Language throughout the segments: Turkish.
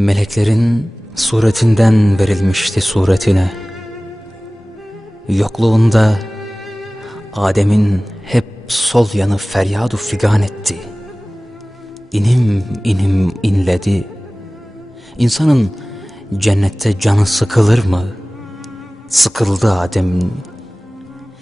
Meleklerin suretinden verilmişti suretine. Yokluğunda Adem'in hep sol yanı feryadu figan etti. İnim inim inledi. İnsanın cennette canı sıkılır mı? Sıkıldı Adem'in.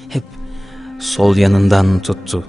Hep sol yanından tuttu.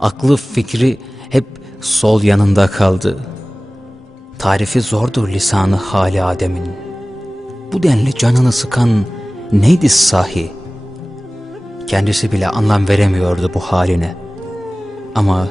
Aklı fikri hep sol yanında kaldı. Tarifi zordur lisanı hali Adem'in. Bu denli canını sıkan neydi sahi? Kendisi bile anlam veremiyordu bu haline. Ama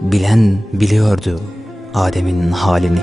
bilen biliyordu Adem'in halini.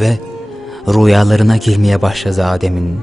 Ve rüyalarına girmeye başladı Adem'in.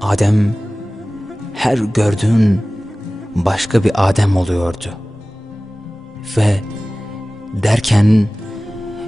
Adem her gördüğün başka bir Adem oluyordu. Ve derken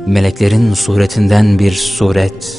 meleklerin suretinden bir suret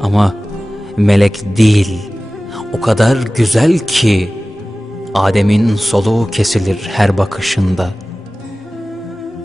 ama melek değil o kadar güzel ki Adem'in soluğu kesilir her bakışında.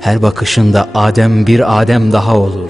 Her bakışında Adem bir Adem daha olur.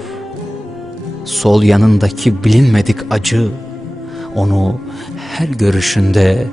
Sol yanındaki bilinmedik acı onu her görüşünde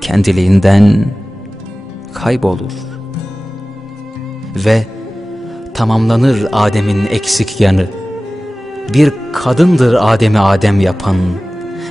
kendiliğinden kaybolur. Ve tamamlanır Adem'in eksik yanı. Bir kadındır Adem'i Adem yapan,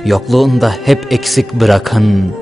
yokluğunda hep eksik bırakan,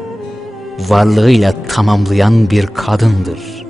varlığıyla tamamlayan bir kadındır.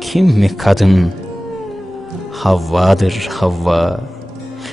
Kim mi kadın? Havva'dır Havva.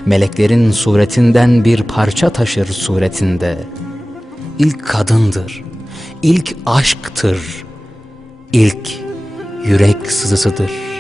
Meleklerin suretinden bir parça taşır suretinde. İlk kadındır, ilk aşktır, ilk yürek sızısıdır.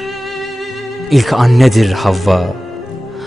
İlk annedir Havva,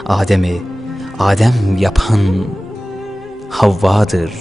Adem'i Adem yapan Havva'dır,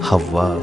Havva.